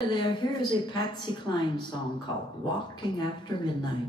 There, here's a Patsy Cline song called Walking After Midnight.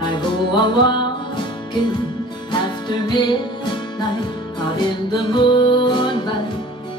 I go a walking after midnight out in the moonlight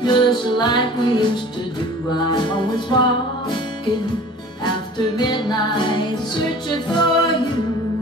just like we used to do. I'm always walking after midnight, searching for you.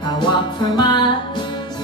I walk for miles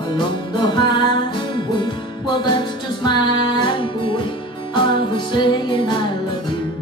along the highway. Well, that's just my way of saying I love you.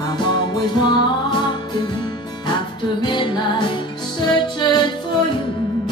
I'm always walking after midnight, searching for you.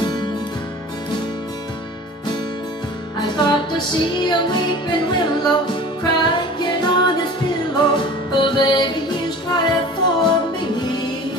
I thought to see a weeping willow crying on his pillow. Oh, baby, he's crying for me.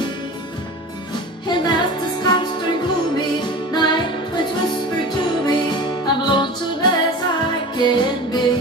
And as the skies turn gloomy, night winds whisper to me, I'm lonesome as I can be.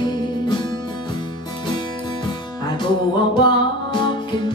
I go a walking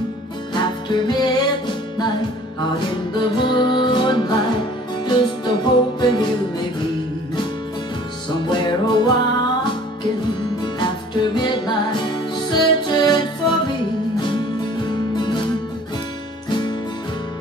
after midnight, out in the moonlight, just a hoping you may be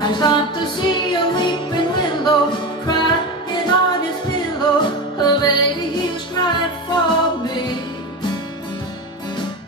I start to see a weeping willow crying on his pillow. Oh, baby, he's crying for me.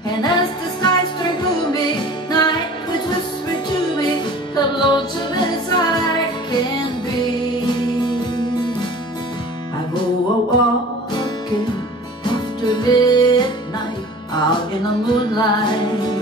And as the skies turn gloomy, night would whisper to me, come lonesome as I can be. I go a walking after midnight, out in the moonlight,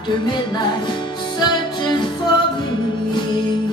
after midnight, searching for me.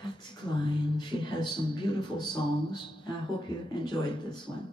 Patsy Cline, she has some beautiful songs. I hope you enjoyed this one.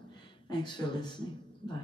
Thanks for listening. Bye.